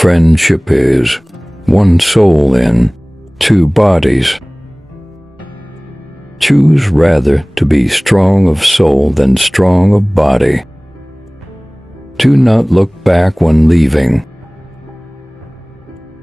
Friendship is one soul in two bodies. Choose rather to be strong of soul than strong of body. Do not look back when leaving.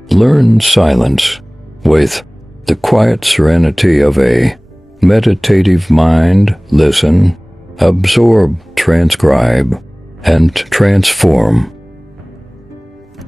Learn silence with the quiet serenity of a meditative mind. Listen, absorb, transcribe, and transform.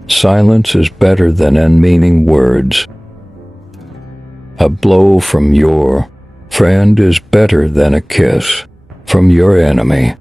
Silence is better than unmeaning words. A blow from your friend is better than a kiss from your enemy.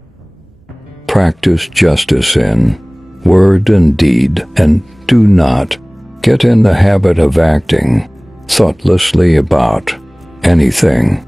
Practice justice in word and deed, and do not get in the habit of acting thoughtlessly about anything.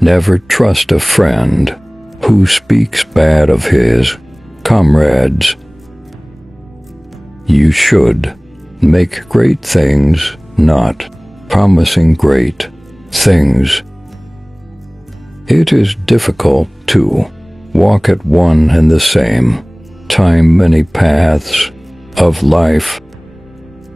Never trust a friend who speaks bad of his comrades you should make great things, not promising great things. It is difficult to walk at one and the same time many paths of life.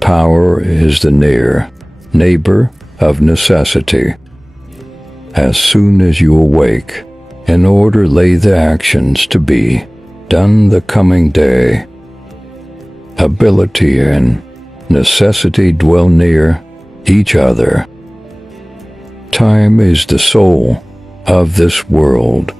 Power is the near neighbor of necessity. As soon as you awake, in order lay the actions to be done the coming day ability and necessity dwell near each other. Time is the soul of this world.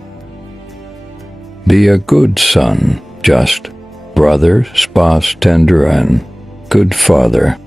Be a good son, just brother, spouse, tender, and good father.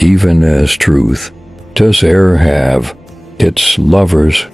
Even as truth does e'er have its lovers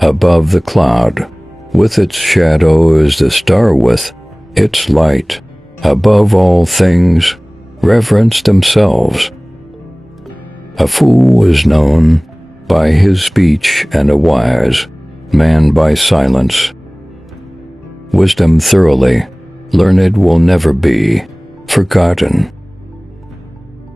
above the cloud, with its shadow is the star with its light, above all things, reverence themselves. A fool is known by his speech, and a wise man by silence. Wisdom thoroughly learned will never be forgotten.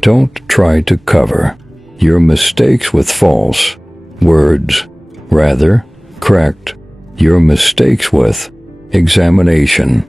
Don't try to cover your mistakes with false words. Rather, correct your mistakes with examination.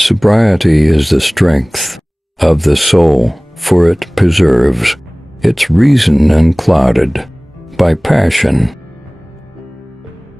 Sobriety is the strength of the soul, for it preserves its reason unclouded by passion.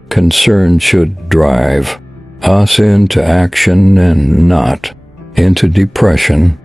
Concern should drive us into action and not into depression.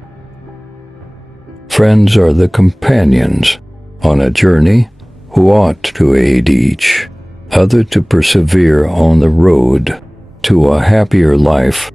Friends are the companions on a journey who ought to aid each other to persevere on the road to a happier life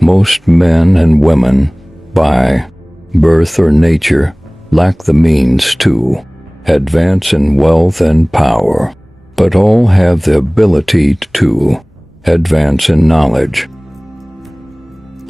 most men and women, by birth or nature, lack the means to advance in wealth and power, but all have the ability to advance in knowledge.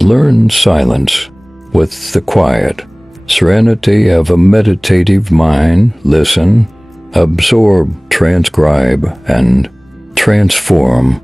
Learn silence with the quiet, serenity of a meditative mind, listen, absorb, transcribe, and transform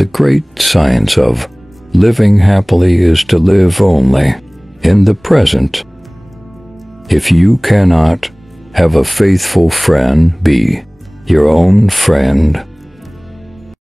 the great science of living happily is to live only in the present. If you cannot have a faithful friend, be your own friend